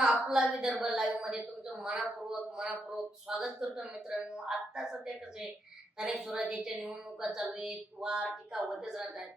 आपला विदर्भ लाईव्हमध्ये तुमचं मनापूर्वक मनापूर्वक स्वागत करतो मित्रांनो. आता सध्या कसं आहे अनेक स्वराज्याच्या निवडणुका चालू आहेत वार टीका होतच राहतात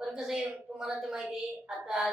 पण कसं आहे तुम्हाला ते माहिती आहे आता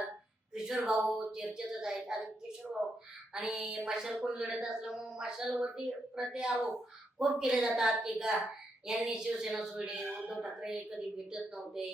किशोर भाऊ चर्चेतच आहेत आणि किशोर भाऊ आणि माशाल कोण लढत असल्यामुळे माशालवरती प्रति आरोप खूप केले जातात की का यांनी शिवसेना सोडली उद्धव ठाकरे कधी भेटत नव्हते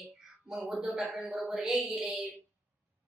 मग उद्धव ठाकरेंबरोबर हे गेले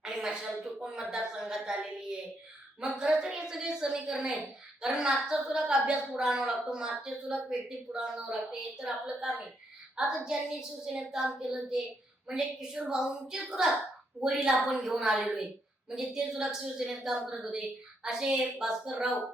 आणि माशाल चुकून मतदारसंघात आलेली आहे? मग खरं तर हे सगळे समीकरण आहेत. कारण मागचा तुला अभ्यास पुढे आणावा लागतो मागचे तुला व्यक्ती पुढे आणावं लागते हे तर आपलं काम आहे. आता ज्यांनी शिवसेनेत काम केलं ते म्हणजे किशोर भाऊंचे तुला वडील आपण घेऊन आलेलो आहे. म्हणजे ते तुला शिवसेनेत काम करत होते. असे भास्कर राव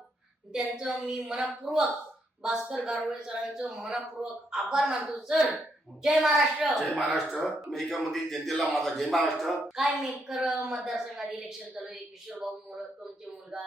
त्यांचं मी मनापूर्वक भास्कर गारवळे सरांचं मनापूर्वक आभार मानतो. सर जय महाराष्ट्र. जय महाराष्ट्र. अमेरिकामधील जनतेला माझा जय महाराष्ट्र. काय मेकर मतदारसंघात इलेक्शन चालू आहे किशोर भाऊ तुमचे मुलगा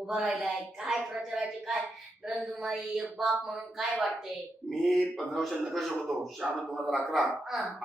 उभा राहिलाय. काय प्रचाराची काय रणधुमाई एक बाप म्हणून काय वाटते मी पंधरा वर्ष नगरसेवक होतो शहाण्णव दोन हजार अकरा.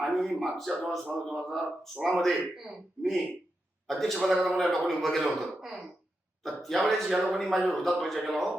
आणि मागच्या दोन हजार सोळा दोन हजार सोळा मध्ये मी अध्यक्ष पदाकरता मला या लोकांनी उभं केलं होतं. तर त्यावेळेस या लोकांनी माझ्या विरोधात परिचय केला हो.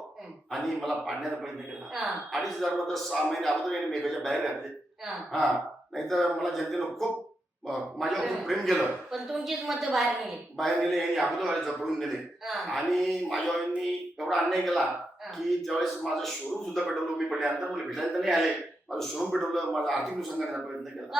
आणि मला पाडण्याचा प्रयत्न केला. अडीच हजारमध्ये सहा महिने अगोदर यांनी मेघाच्या बाहेर घातले. हा. नाहीतर मला जनतेनं खूप माझ्यावर खूप प्रेम केलं. पण तुमचीच मत बाहेर नेली बाहेर नेले यांनी अगोदर झपडून नेले आणि माझ्या वडिलांनी एवढा अन्याय केला की त्यावेळेस माझं शोरूम सुद्धा पेटवलं मी पडल्यानंतर मला भेटायला तर नाही आले. माझं शोरूम पेटवलं माझा आर्थिक नुकसान करण्याचा प्रयत्न केला.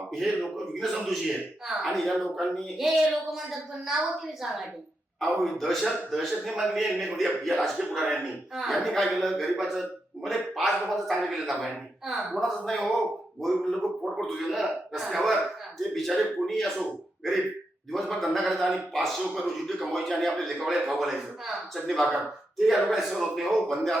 हे लोक विघ्न संतोषी आहेत. आणि या लोकांनी हे लोक म्हणतात पण नाव तरी सांगायचे अहो दहशत दहशत निर्माण केली म्हणजे या राजकीय पुढाऱ्यांनी. यांनी काय केलं? गरीबाचं म्हणजे पाच लोकांचं चांगलं केलं दाबायांनी कोणाचंच नाही हो. गरीब लोक पोट पडत होते ना रस्त्यावर. ते बिचारे कोणी असो गरीब दिवसभर धंदा करायचा आणि पाचशे रुपये रोजी कमवायचे आणि आपले लेखावळे खाऊ घालायचं. चटणी भाकर. ते या लोकांना सहन होत नाही हो. बंद्या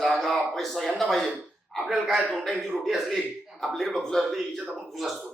जागा पैसा यांना पाहिजे. आपल्याला काय दोन टाइमची रोटी असली आपल्याकडे खुश असली हिच्यात आपण खुश असतो.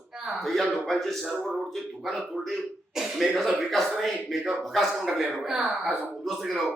तर या लोकांचे सर्व रोडचे दुकानं तोडले. मेघाचा विकास तर नाही मेघा भकास करून टाकले लोकांनी. उद्ध्वस्त केलं हो.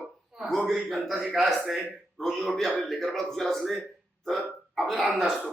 गोरगरीब जनताची काय असते रोजी रोटी आपले लेकरबाळ खुशाल असले तर आपल्याला आनंद असतो.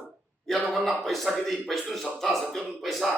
या लोकांना पैसा किती? पैशातून सत्ता सत्तेतून पैसा.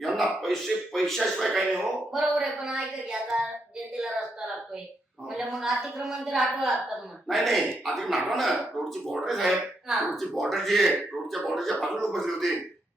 यांना पैसे पैशाशिवाय काही नाही हो. बरोबर आहे पण ऐका की आता जनतेला रस्ता लागतोय. म्हणजे मग अतिक्रमण तर आठवं लागतात मग. नाही नाही. आधी नाटवा ना रोडची बॉर्डर आहे. हा. रोडची बॉर्डर जी आहे रोडच्या बॉर्डरच्या बाजूला लोक बसले होते.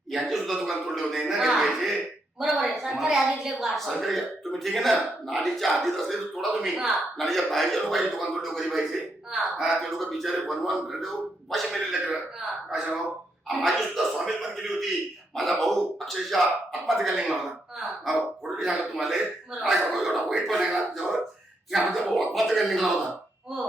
यांचे सुद्धा दुकान तोडले होते. ना हा. रेल्वेचे बरोबर आहे. सरकारी आधीतले वाट सरकारी तुम्ही ठीक आहे ना? नालीच्या आधीच असले तर तोडा तुम्ही. हा. नालीच्या बाहेरच्या लोकांचे दुकान तोडले गरीबाईचे. हा. हा ते लोक बिचारे बनवून उपाशी मेलेले लेकरं. हा. काय सांगावं आ, माझी सुद्धा स्वामी पण केली होती. माझा भाऊ अक्षरशः आत्महत्या केली मला हा. कुठे सांगत तुम्हाला. काय एवढा वाईट पण आहे ना जवळ. की आमचा भाऊ आत्महत्या करायला निघाला होता. हो.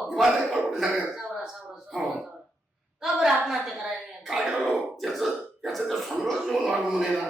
कुठे सांगत सावरा सावरा हो. सावरा सावरा. का बरं आत्महत्या करायला नाही? काय करावं त्याचं त्याचं त्या स्वामीला जीवन वाढ म्हणून आहे ना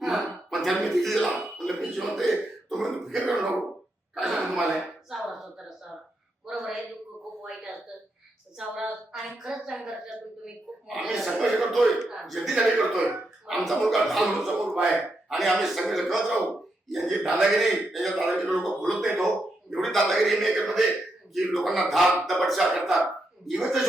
हा. पण त्याला मी तिथे दिला म्हणलं मी जिवंत आहे तुम्ही म्हणतो फिकर करू नको काय सांगू तुम्हाला सावरा स्वतःला सावरा बरोबर आहे दुःख खूप वाईट असतं सावरा आणि खरंच संघर्षातून तुम्ही खूप मोठे आम्ही झाले. संघर्ष करतोय हा. जनतेसाठी करतोय आमचा मुलगा ढाल म्हणून समोर उभा आहे आणि आम्ही संघर्ष करत राहू यांची दादागिरी त्याच्या दादागिरी लोक बोलत नाहीत हो एवढी दादागिरी मेकरमध्ये की लोकांना धाक दबडशा करतात. इंग्रजच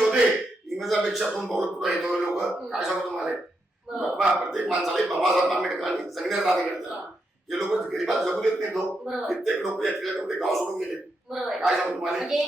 होते इंग्रजापेक्षा दोन पावलं पुढे येतो लोक. काय सांगू तुम्हाला? प्रत्येक माणसाला बाबासाहेब आंबेडकरांनी संघर्ष दादा हा. हे लोक गरीबात जगू देत नाही तो. कित्येक लोक यातले गाव सोडून गेले. काय सांगू तुम्हाला म्हणजे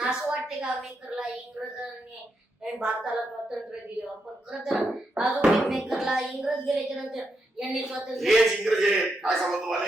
असं वाटते का मेकरला इंग्रजांनी हे भारताला स्वातंत्र्य दिले पण खरं तर अजून मेकरला इंग्रज गेल्याच्यानंतर यांनी स्वातंत्र्य हेच इंग्रज आहे काय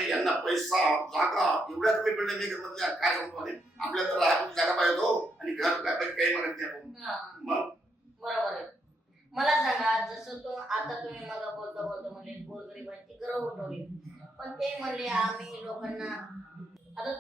तुम्हाला यांना पैसा जागा एवढ्या कमी पडल्या मेकर मधल्या काय सांगू तुम्हाला आपल्याला तर राहायची जागा पाहिजे हो आणि घर काय पाहिजे काही म्हणत नाही आपण. मग? बरोबर आहे. मला सांगा जसं तो आता तुम्ही मग बोलता बोलता म्हणले गोरगरिबांची घरं उठवली. पण ते म्हणले आम्ही लोकांना आता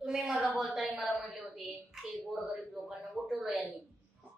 तुम्ही मला बोलताना मला म्हणले होते की गोरगरीब लोकांना उठवलं यांनी.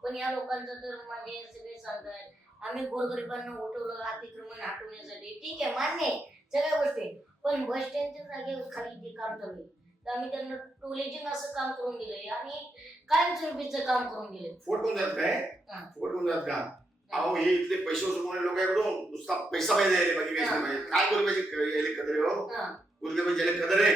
पण या लोकांचं तर माझे सगळे सांगतात आम्ही गोरगरिबांना उठवलं अतिक्रमण हटवण्यासाठी. ठीक आहे मान्य आहे. सगळ्या गोष्टी. पण बस स्टँडच्या जागे खाली जे काम चालू तर आम्ही त्यांना टोलेजिंग असं काम करून दिलंय आणि कायमस्वरूपीचं काम करून दिलंय? फोट कोण जात काय? हा. फोट कोण जात का अहो हे इथले पैसे वसूल लोकांकडून नुसता पैसा पाहिजे यायला बाकी काहीच नाही पाहिजे. काय करू पाहिजे यायला कदर हो? हा, गुरुदेव ज्याला कदर आहे.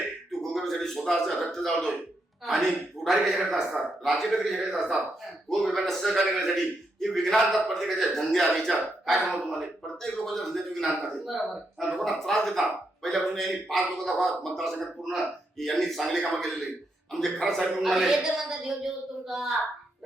तू गोगरीसाठी स्वतःच रक्त जाळतोय. हा. आणि पुढारी कशाकरता असतात? राज्यकर्ते कशाकरता असतात? हा. गोरगरिबांना सहकार्य करण्यासाठी हे विघ्न आणतात प्रत्येकाच्या धंदे आधीच्या. काय सांगू तुम्हाला? प्रत्येक लोकांच्या धंद्यात विघ्न आणतात हे. बरोबर. आणि लोकांना त्रास देतात. पहिल्यापासून यांनी पाच लोक दाखवा मतदारसंघात पूर्ण की यांनी चांगले कामं केलेले. आमचे खरं साहेब आता म्हणाले. हे तर म्हणतात ह्यो जो तुमचा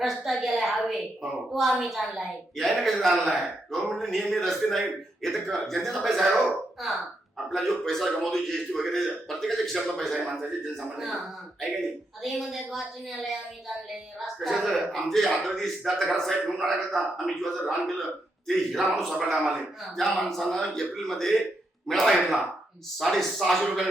रस्ता गेलाय हवे हो. तो यायला कसं जाणलं आहे गव्हर्नमेंटने नियमित रस्ते नाही. हे तर क- जनतेचा पैसा आहे हो. हा. आपला जो पैसा कमवतो जीएसटी वगैरे प्रत्येकाच्या खिशातला पैसा आहे माणसाचे जनसामान्य. हा आहे का नाही? आता हे म्हणतात वाचनालय आम्हीच आणले रस्ता कशाचं? आमचे आदरणी सिद्धार्थ खरा साहेब म्हणून करता आम्ही जेव्हा जर रान केलं. ते हिरा माणूस सापडला आम्हाला. हा. त्या माणसानं एप्रिलमध्ये मेळावा घेतला. साडे सहाशे रुपयाला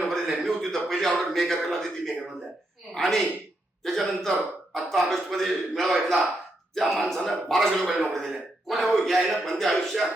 नोकरी दिल्या मी होती तर पहिली ऑर्डर मेकर केला होती मेकर मधल्या. हम्म. आणि त्याच्यानंतर आता ऑगस्टमध्ये मेळावा घेतला. त्या माणसानं बाराशे रुपयाला नोकरी दिल्या कोण हो यायनं बंदी आयुष्यात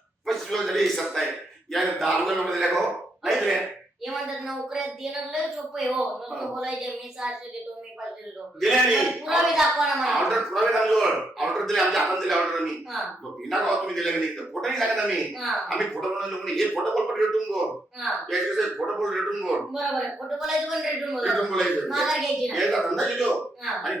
पंचवीस वर्ष झाली ही सत्ता आहे. याने दहा रुपये नोकरी दिल्या का हो? नाही दिल्या हे म्हणतात नोकऱ्या देणं लय सोपं आहे हो. बोलायचे मी सहाशे देतो नाही पुरावे दाखवा ना मला. ऑर्डर पुरावे आमच्याजवळ ऑर्डर दिले आमच्या हातात दिले ऑर्डर आम्ही. हा. बिना गावात तुम्ही दिलं का नाही? तर खोटं नाही सांगत आम्ही. हा. आम्ही खोटं बोलणार लोक नाही. हे खोटं बोल पण रेटून बोल हा यायचं कसं आहे, खोटं बोल रेटून बोल बरोबर आहे. खोटं बोलायचं पण रेटून बोला रेटून बोलायचं माघार घ्यायची ना. यायचा धंदा शिकलो हा. आणि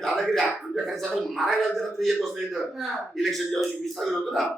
दादागिरी आमच्या मारायला रात्री एक वाजता इथं. हा. इलेक्शनच्या दिवशी वीस तारखेला होतं ना.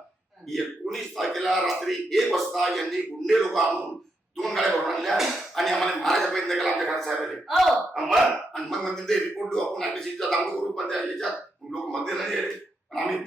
एकोणीस तारखेला रात्री एक वाजता यांनी गुंडे लोक आणून दोन गाड्या भरून आणल्या आणि आम्हाला मारायचा प्रयत्न केला आमच्या घरात साहेबांनी हो. मग आणि मग म्हणते ते रिपोर्ट देऊ आपण आपल्या शेतीचा दांगो करू पण त्या याच्यात लोक मध्ये नाही आले. आणि आम्ही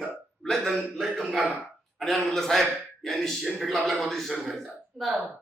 लय दम लय दम काढला. आणि आम्ही म्हणलं साहेब यांनी शेण फेकला आपल्या गावात सण करायचा बरोबर.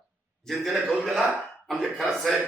जनतेने कौल केला आमचे खरंच साहेब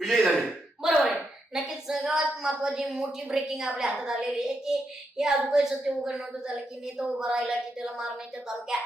विजयी झाले. बरोबर आहे. नक्कीच सगळ्यात महत्वाची मोठी ब्रेकिंग आपल्या हातात आलेली आहे की हे अजून काही सत्य उघड नव्हतं झालं की नेता उभा राहिला की त्याला मारण्याच्या धमक्या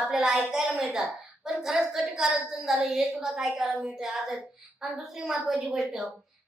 आपल्याला ऐकायला मिळतात. पण खरंच कट कारस्थान झालं हे सुद्धा काय करायला मिळतंय आजच आणि दुसरी महत्वाची गोष्ट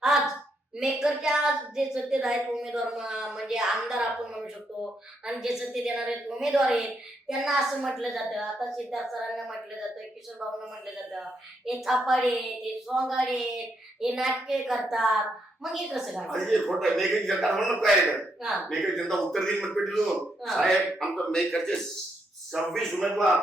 आज मेकरच्या आज जे सत्तेत आहेत उमेदवार म्हणजे आमदार आपण म्हणू शकतो आणि जे सत्तेत येणार आहेत उमेदवार आहेत त्यांना असं म्हटलं जातं आता सिद्धार्थ सरांना म्हटलं जातं किशोर भाऊंना म्हटलं जातं हे थापाडे आहेत, हे सोंगाडे आहेत, हे नाटके करतात मग हे कसं काय आणि हे खोटं जनता म्हणून काय? हा, जनता उत्तर देईल मतपेटीतून हा. साहेब आमचं मेघरचे सव्वीस उमेदवार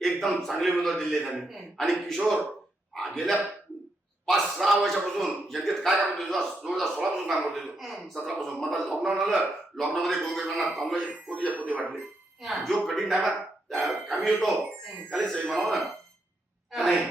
एकदम चांगले उमेदवार दिले त्यांनी. आणि किशोर गेल्या पाच सहा वर्षापासून जनतेत काय काम करतो दोन हजार सोळा पासून काम करतो. सतरा पासून मग लॉकडाऊन आलं लॉकडाऊन मध्ये गोरगरिबांना तांदळाचे पोते पोते वाटले जो कठीण टायमात कमी होतो हम्म. त्याला सही म्हणावं ना. नाही.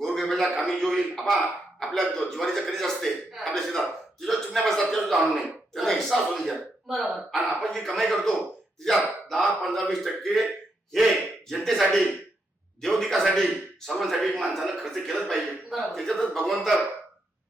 गोरगरिबाला कमी जो होईल आपा आपल्या जो ज्वारीचं कधीच असते. आपल्या शेतात तिच्या चिमण्या बसतात त्या सुद्धा आणू नये त्याचा हिस्सा असतो तिच्यात आणि आपण जी कमाई करतो तिच्यात दहा पंधरा वीस टक्के हे सर्वांसाठी एक माणसानं खर्च केलंच पाहिजे. बरोबर. त्याच्यातच भगवंत.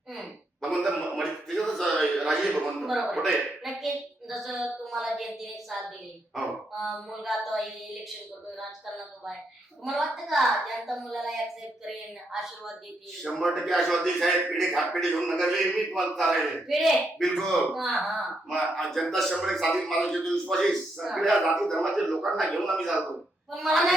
हम्म. भगवंत म- म्हणजे त्याच्यातच अं, राजी आहे भगवंत. बरोबर. कुठे? नक्कीच. जसं तुम्हाला जनतेने साथ दिली. हो. अं, मुलगा आता इलेक्शन करतोय राजकारणात उभा आहे. तुम्हाला वाटतं का जनता मुलाला ऍक्सेप्ट करेन आशीर्वाद देतील? शंभर टक्के आशीर्वाद देश आहे पिढे खात पिढे घेऊन नगरले मी तुम्हाला चालायले. पिढे? बिलकुल. हा हा. जनता शंभर एक साधी माझा जो विश्वास आहे सगळ्या जाती धर्माच्या लोकांना घेऊन आम्ही जातो पण मला आम्ही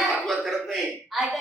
नाही वादविवाद करत नाही. ऐका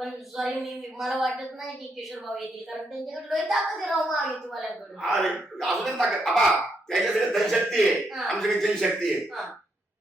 पण सॉरी मी मला वाटत नाही की किशोर भाऊ येतील कारण त्यांच्याकडे लोही ताकद आहे राहू महायुतीवाल्यांकडून आणि अजून एक ताकद. आबा त्याच्याकडे धनशक्ती आहे. आमच्याकडे जनशक्ती आहे.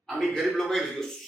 आम्ही गरीब लोक.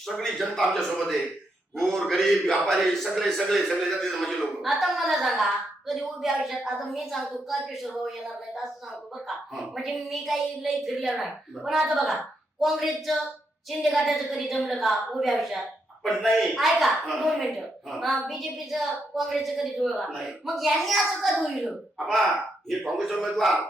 सगळी जनता आमच्यासोबत आहे. गोर गरीब व्यापारी सगळे सगळे सगळे जाती धर्माचे लोक. आता मला सांगा कधी उभ्या आयुष्यात आता मी सांगतो का किशोर भाऊ येणार नाही असं सांगतो बरं का. म्हणजे मी काही लई फिरलेलो नाही. पण आता बघा काँग्रेसचं शिंदे गाठाचं कधी जमलं का उभ्या आयुष्यात? पण नाही. ऐका हा. दोन मिनिटं. बीजेपीचं काँग्रेसचं कधी नाही. मग यांनी असं का जुळलं? आबा हे काँग्रेस उमेदवार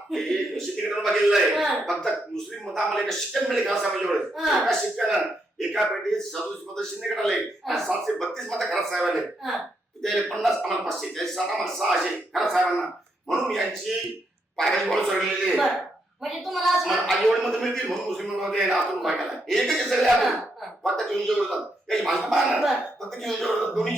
हे शेतीकडे उभा केलेलं आहे. हा, फक्त मुस्लिम मत आम्हाला एका शिक्षण मिळेल का समाजावर हा. एका शिक्षण एका पेटीत सदोतीस मत शिंदेकडे आले. हा. आणि सातशे बत्तीस मत खराब साहेब आले. हा. त्याला पन्नास आम्हाला पाचशे त्याचे सात आम्हाला सहाशे खराब साहेबांना म्हणून यांची पायखाली बॉल सोडलेली आहे. बरं. म्हणजे तुम्हाला असं एवढे मत मिळतील म्हणून मुस्लिममध्ये आतून केला. एकच आहे सगळे आपण हा. फक्त चिंचे विरोधात त्याची भाषा पाहा ना. बरं. फक्त चिंचे विरोधात दोन्ही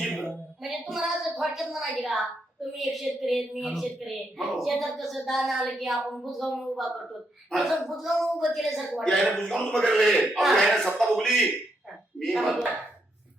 चिंच म्हणजे तुम्हाला असं थोडक्यात म्हणायचे का? तुम्ही एक शेतकरी आहेत मी एक शेतकरी आहे. हो. शेतात कसं दान आलं की आपण बुजगावून उभा करतो. हा. तसं बुजगावून उभं केल्यासारखं वाटतं. यायला बुजगावून उभं हा. यायला सत्ता भोगली हा. मी म्हण-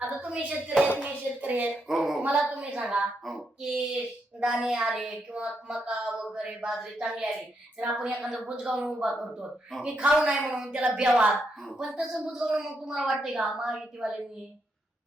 आता तुम्ही शेतकरी आहेत मी शेतकरी आहेत हो हो मला तुम्ही सांगा हो. की दाणे आले किंवा मका वगैरे बाजरी चांगली आली तर आपण एखादं बुजगावून उभा करतो हो. की खाऊ नाही म्हणून त्याला बेवात हो. पण तसं बुजगावून मग तुम्हाला वाटते का महायुतीवाल्यांनी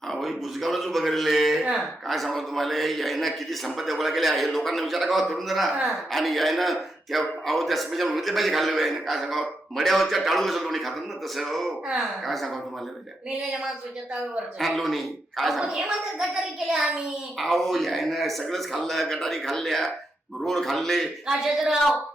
हा होय बुजगावलाच उभं करले हा, काय सांगू तुम्हाला यायनं किती संपत्ती गोळा केल्या हे लोकांना विचारा का फिरून जरा. हा. आणि यायनं त्या अहो त्या स्पेशल म्हटले पाहिजे खाल्ले यायनं. काय सांगावं? मड्यावरच्या टाळू कसं लोणी खातात ना तसं हो. हा. काय सांगावं तुम्हाला? त्याच्या? मेलेल्या माणसाच्या ताळूवरचं हा लोणी. काय आपण सांगा हे म्हणतात गटारी केले आम्ही. अहो यायनं सगळंच खाल्लं गटारी खाल्ल्या रोड खाल्ले.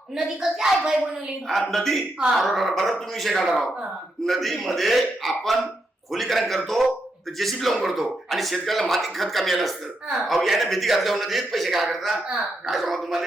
नदी आहे बनवली? हा, नदी? हा. बरोबर बरोबर तुम्ही विषय काढला राव. हा. नदीमध्ये आपण खोलीकरण करतो तर जेसीबी लावून करतो आणि शेतकऱ्याला माती खत कमी आलं असतं हा. अहो याने भीती घातल्यावर नदीत पैसे काय करता हा. काय सांगा तुम्हाला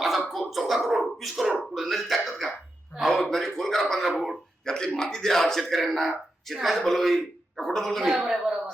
आता चौदा करोड वीस करोड पुढे नदी टाकतात का हा. अहो नदी खोल करा पंधरा फूट त्यातली माती द्या शेतकऱ्यांना शेतकऱ्याचं भलं होईल का खोटं बोलतो मी.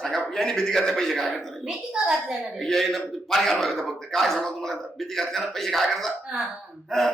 सांगा याने भीती घातल्या पैसे काय करता याने पाणी घालवा करता फक्त काय सांगा तुम्हाला? भीती घातल्यानं पैसे काय करता हा, हा. हा?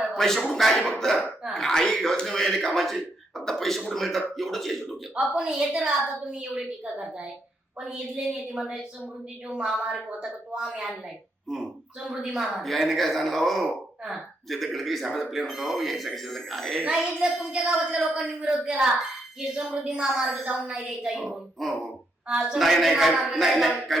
पैसे कुठून काय फक्त हा. काही गरज नाही याने कामाची फक्त पैसे कुठे मिळतात? एवढंच यायचं डोक्यात. आपण येत ना आता तुम्ही एवढी टीका करताय. पण इथले नेते म्हणताय समृद्धी जो महामार्ग होता का तो आम्ही आणलाय. हम्म. समृद्धी महामार्ग. याने काय सांगलं हो. हा. तिथे गडकरी साहेबाचा प्लेन होता हो. यायचं कशाचं काय? नाही इथल्या तुमच्या गावातल्या लोकांनी विरोध केला की समृद्धी महामार्ग जाऊन नाही द्यायचा हो हो हा, नाही समृद्धी नाही काय महामार्ग नाही नाही नाही काय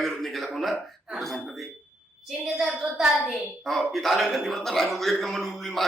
विरोध नाही केला कोणा कुठं सांगतात ते? शिंदे साहेब स्वतः आले. हो इथं आले होते ते म्हणतात एक नंबर निवडून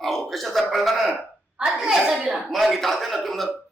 अहो कशाचा पडला ना? मग इथं आले ना ते म्हणतात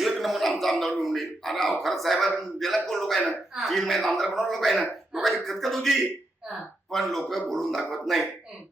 एक नंबर आमचा आमदार निवडून येईल आणि अहो खरंच साहेब दिला कोण लोक आहे ना? हा. तीन महिन्यात आमदार बनवलं लोक आहे ना? लोकांची खतखत होती. हा. पण लोक बोलून दाखवत नाही.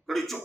कडी चुप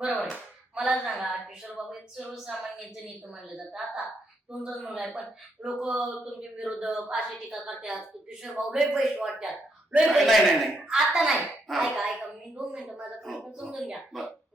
बरोबर मला सांगा किशोर बाबा सर्वसामान्यांचं नेते मानले जातं. आता तुमचाच मुलं आहे पण लोक तुमचे विरोधक अशी टीका करतात. किशोर भाऊ लय पैसे वाटतात. लय नाही पैसे. आता नाही. हा. ऐका ऐका. मी दोन मिनिटं माझा प्रश्न समजून घ्या.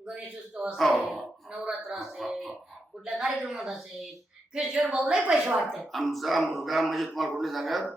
गणेश उत्सव हो, असेल हो. नवरात्र असेल कुठल्या कार्यक्रमात असेल? किशोर भाऊ लय पैसे वाटतात. आमचा मुलगा म्हणजे तुम्हाला कुठले सांगत?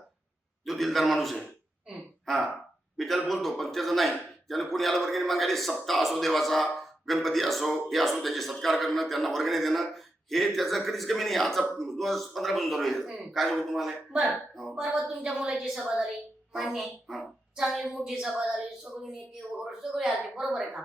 तो दिलदार माणूस आहे. हम्म. हा. मी त्याला बोलतो पण त्याचं नाही. त्याला कोणी आला वर्गणी मागायला सप्ताह असो देवाचा गणपती असो हे असो त्याचे सत्कार करणं त्यांना वर्गणी देणं हे त्याचं कधीच कमी नाही. आता दोन हजार पंधरा पासून चालू आहे. हम्म. काय सांगू तुम्हाला? बर. हो. परवा तुमच्या मुलाची सभा झाली. मान्य आहे. हा. चांगली मोठी सभा झाली. सगळे नेते वगैरे सगळे आले. बरोबर आहे का?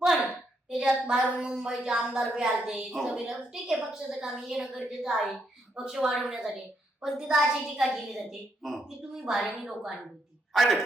पण त्याच्यात बाहेरून मुंबईचे आमदार बी आलते. हो. सगळे ठीक आहे पक्षाचं काम येणं गरजेचं आहे. पक्ष वाढवण्यासाठी. पण तिथं अशी टीका केली जाते हं. की तुम्ही भाड्याने लोक आणली होती. आहे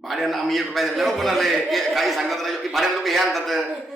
भाड्यानं आम्ही एक रुपया दिला कोणाले हे काही सांगत नाही भाड्यानं लोक हे आणतात.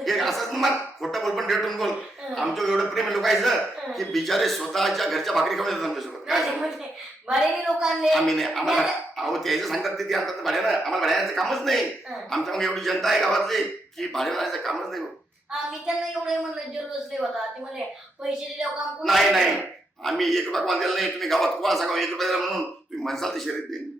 हे असंच मग खोटं बोल पण रेटून बोल. आमच्या एवढं प्रेम लोकांचं की बिचारे स्वतःच्या घरच्या भाकरी खाऊन येतात आमच्यासोबत. काय सांगू? म्हणजे भाड्याने लोक आणले. आम्ही नाही. आम्हाला अहो त्याचं सांगतात ते ते आणतात भाड्यानं. आम्हाला भाड्याचं कामच नाही. हं. आमच्या मग एवढी जनता आहे गावातली की भाड्यानं आणायचं कामच नाही. हा, मी त्यांना एवढे म्हणलं जल्लोष लय होता. ते म्हणले पैसे दिल्यावर काम कोण नाही? नाही. आम्ही एक रुपया कोण दिला नाही. तुम्ही गावात कोणा सांगा एक रुपया दिला म्हणून तुम्ही म्हणसाल ते शरीर देईन.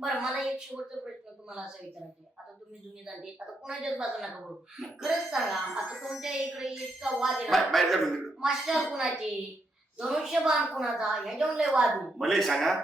बरं मला एक शेवटचा प्रश्न तुम्हाला असा विचारायचा आहे. आता तुम्ही जुनी जाणते आता कोणाच्याच बाजू नका बोलू. खरंच सांगा आता तुमच्या इकडे इतका वाद आहे ना. बाहेर बाहेर जाऊन तिकडं. मास्टर कुणाचे? धनुष्यबाण कुणाचा? ह्याच्यावर लय वाद आहे. मला एक सांगा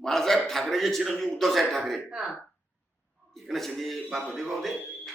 बाळासाहेब ठाकरेचे चिरंजीव उद्धव साहेब ठाकरे. हा, इकडे शिंदे बाप होते होते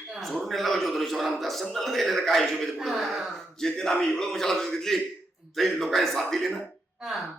हा, सोडून नेला होतो धनुष्यबाण आमचा. समजायला नाही गेलं काय हिशोब ते हा, पुढं. जे ते आम्ही एवढं मशाला घेतली तरी लोकांनी साथ दिली ना.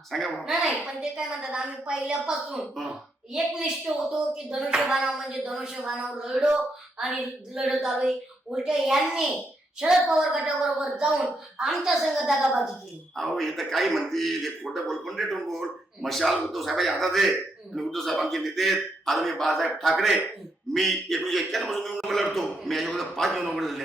सांगा बा नाही नाही पण ते काय म्हणतात आम्ही पहिल्यापासून. एकनिष्ठ होतो की धनुष्यबाणावर म्हणजे धनुष्यबाणावर लढो आणि लढत आलोय उलट यांनी शरद पवार गटाबरोबर जाऊन आमच्या संघ दगाबाजी केली. अहो हे तर काही म्हणतील हे खोटं बोल पण रेटून बोल? मशाल उद्धव साहेबांच्या हातात आहे. उद्धव साहेबांचे नेते. आदरणीय बाळासाहेब ठाकरे. मी एकोणीशे एक्क्याण्णवपासून निवडणूक लढतो. मी याच्यामध्ये पाच निवडणूक लढले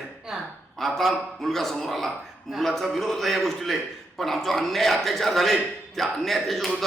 हा, आता मुलगा समोर आला. मुलाचा विरोध होता या गोष्टीला. पण आमचा अन्याय अत्याचार झाले. त्या अन्याय अत्याचार विरुद्ध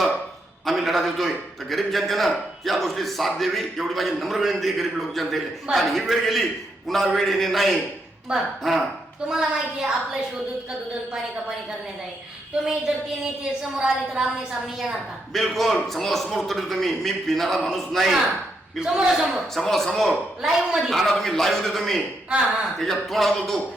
आम्ही लढा देतोय. तर गरीब जनतेनं त्या गोष्टीत साथ द्यावी. एवढी माझी नम्र विनंती गरीब लोक जनतेला. आणि ही वेळ गेली. पुन्हा वेळ येणे नाही. हा. तुम्हाला माहिती आहे आपलं शोधूत का दुधन पाणी का पाणी करण्यात आहे. तुम्ही जर ते नेते समोर आले तर आमने सामने येणार का? बिलकुल. समोर समोर उत्तर देतो तुम्ही. मी पिणारा माणूस नाही. हा. बिलकुल. समोरासमोर. समोर समोर लाईव्हमध्ये आणा तुम्ही लाईव्ह देतो मी हा हा. त्याच्यात तोंडावर बोलतो.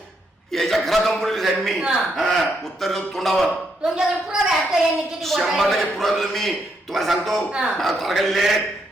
याच्या घरात जाऊन बोलले साहेब मी. हा. हा उत्तर देतो तोंडावर. तुमच्याकडे पुरावे आहेत का? यांनी किती शंभर टक्के? पुरावे मी तुम्हाला सांगतो. हा. मला तारखेले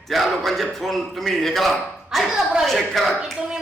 त्या लोकांचे फोन तुम्ही हे करा. चेक करा. तुम्ही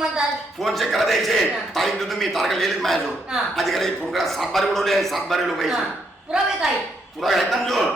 फोन चेक करा द्यायचे. तारीख देतो मी तारखेला लिहिलेत माझ्याजवळ. हा. अधिकारी फोन करा. सात बारे उडवले आहे. सात बारे हा, लोकांचे पुरावे काय? पुरावे आहेत ना आमच्याजवळ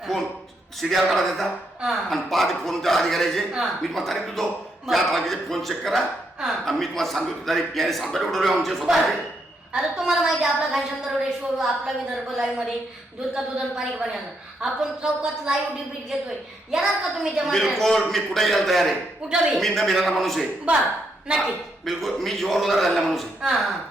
फोन सीडीआर काढा त्याचा. हा. आणि पाच फोन त्या अधिकाऱ्याचे. मी तुम्हाला तारीख देतो. त्या तारखेचे फोन चेक करा. आणि मी तुम्हाला सांगतो तारीख. याने सात बारे उडवले आमचे स्वतःचे. आता तुम्हाला माहिती आहे आपला घनश्याम दरोडे शो आपला विदर्भ लाईव्हमध्ये दूध का दूध आणि पाणी का पाणी आणलं. आपण चौकात लाईव्ह डिबेट घेतोय. येणार का तुम्ही त्या? बिलकुल मी कुठे यायला तयार आहे? कुठं बी? मी न भिणारा माणूस आहे. बर नक्की. बिलकुल मी जीवावर उदार झालेला माणूस आहे. हा हा.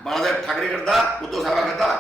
बाळासाहेब ठाकरे करता उद्धव साहेबा करता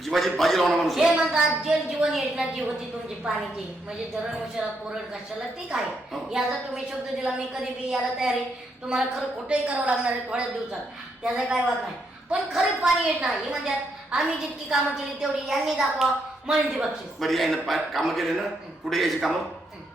जीवाची बाजी लावणार माणूस हे आहे म्हणतात जल जीवन योजना जी होती तुमची पाणीची म्हणजे धरण वशाला कोरड कशाला ती काय? हो. याचा तुम्ही शब्द दिला मी कधी बी यायला तयार आहे. तुम्हाला खरं खोटंही करावं लागणार आहे थोड्याच दिवसात. त्याचा काय वाद नाही. पण खरं पाणी येत नाही. हे म्हणतात आम्ही जितकी कामं केली तेवढी यांनी दाखवा. म्हणते बक्षीस. बरी आहे ना कामं केले ना कुठे यायची कामं?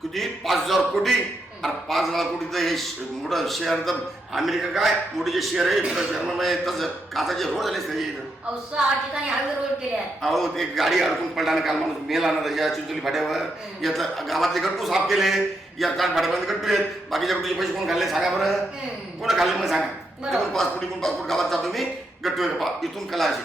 किती? पाच हजार कोटी. अरे पाच हजार कोटीचं हे श- मोठं शेअर तर अमेरिका काय? मोठे जे शेअर आहे जर्मन तसं काचाचे रोड झाले सगळे इथं. अहो सहा ठिकाणी हायवे रोड केले आहेत. अहो ते गाडी अडकून पडल्याने काल माणूस मेला ना त्याच्या चिंचोली फाट्यावर. याचं गावातले गट्टू साफ केले. या कान फाट्यापर्यंत गट्टू आहेत. बाकीच्या गट्टूचे पैसे कोण खाल्ले? सांगा बरं. हम्म. कोण खाल्ले मग सांगा. पाच फूट इथून पाच फूट गावात जातो मी गट्टू बा इथून कला अशी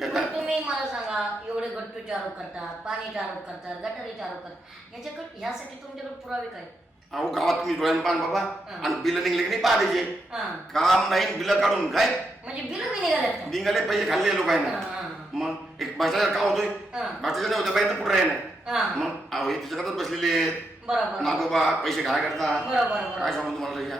येतात. मग तुम्ही मला सांगा एवढे गट्टूचे आरोप करतात पाणीचे आरोप करतात गटारीचे आरोप करतात याच्याकडे यासाठी तुमच्याकडे पुरावे काय? अहो गावात तुम्ही डोळ्यानं पान बाबा आणि बिल निघले की नाही हा. काम नाही बिल काढून काय? म्हणजे बिल बी निघालेत का? निघाले पैसे खाल्ले लोकांना हा, मग एक भाषा का होतोय? हा. भाषेचं नाही होतं बाहेर पुढे राही नाही हा. मग अहो हे त्याच्यातच बसलेले आहेत. बरोबर. नागोबा पैसे काय करता. बरोबर काय सांगू तुम्हाला या?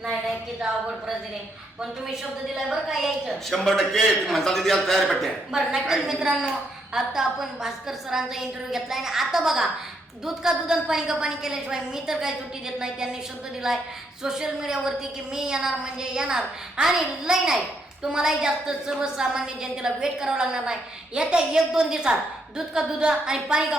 नाही नाही किती अवघड परिस्थिती आहे. पण तुम्ही शब्द दिलाय बरं का यायचं. शंभर टक्के म्हणता तयार पट्ट्या. बरं नक्कीच काय? मित्रांनो आता आपण भास्कर सरांचा इंटरव्ह्यू घेतलाय आणि आता बघा दूध का दूध आणि पाणी का पाणी केल्याशिवाय मी तर काही सुट्टी देत नाही. त्यांनी शब्द दिलाय. सोशल मीडियावरती की मी येणार म्हणजे येणार. आणि लई नाही. तुम्हालाही जास्त सर्वसामान्य जनतेला वेट करावं लागणार नाही. येत्या एक दोन दिवसात दूध का दूध आणि पाणी का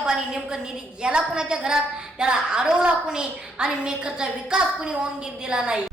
पाणी नेमकं निधी ज्याला कुणाच्या घरात? त्याला अडवला कुणी? आणि मेकरचा विकास कुणी होऊन दिला नाही?